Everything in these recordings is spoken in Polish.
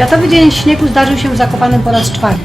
Światowy Dzień Śniegu zdarzył się w Zakopanem po raz czwarty.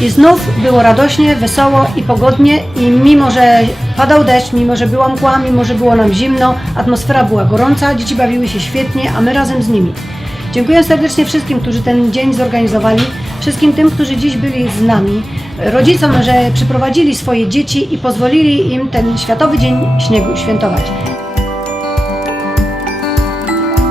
I znów było radośnie, wesoło i pogodnie i mimo, że padał deszcz, mimo, że była mgła, mimo, że było nam zimno, atmosfera była gorąca, dzieci bawiły się świetnie, a my razem z nimi. Dziękuję serdecznie wszystkim, którzy ten dzień zorganizowali, wszystkim tym, którzy dziś byli z nami, rodzicom, że przyprowadzili swoje dzieci i pozwolili im ten Światowy Dzień Śniegu świętować.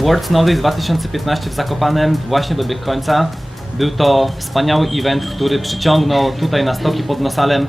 World Snow Days 2015 w Zakopanem właśnie dobiegł końca. Był to wspaniały event, który przyciągnął tutaj na stoki pod Nosalem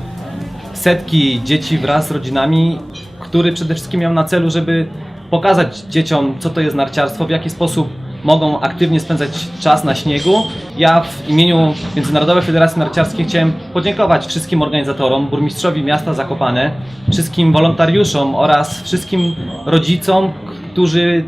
setki dzieci wraz z rodzinami, który przede wszystkim miał na celu, żeby pokazać dzieciom, co to jest narciarstwo, w jaki sposób mogą aktywnie spędzać czas na śniegu. Ja w imieniu Międzynarodowej Federacji Narciarskiej chciałem podziękować wszystkim organizatorom, burmistrzowi miasta Zakopane, wszystkim wolontariuszom oraz wszystkim rodzicom, którzy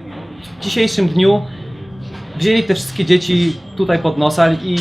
w dzisiejszym dniu wzięli te wszystkie dzieci tutaj pod nosal i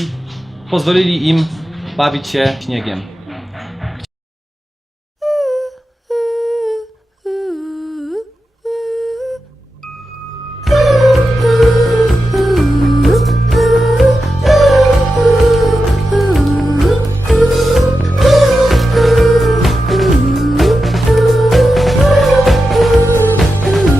pozwolili im bawić się śniegiem.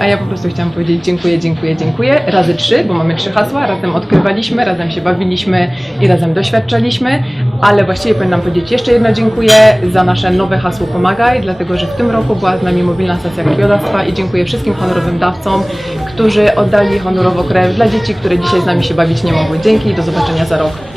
A ja po prostu chciałam powiedzieć dziękuję, dziękuję, dziękuję. Razy trzy, bo mamy trzy hasła. Razem odkrywaliśmy, razem się bawiliśmy i razem doświadczaliśmy. Ale właściwie powinnam powiedzieć jeszcze jedno dziękuję za nasze nowe hasło Pomagaj, dlatego że w tym roku była z nami mobilna stacja krwiodawstwa i dziękuję wszystkim honorowym dawcom, którzy oddali honorowo krew dla dzieci, które dzisiaj z nami się bawić nie mogły. Dzięki i do zobaczenia za rok.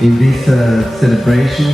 In this uh, celebration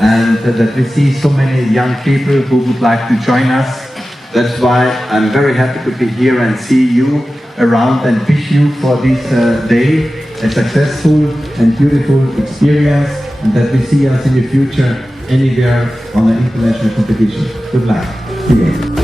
and that we see so many young people who would like to join us. That's why I'm very happy to be here and see you around and wish you for this uh, day a successful and beautiful experience and that we see us in the future anywhere on an international competition. Good luck. See you.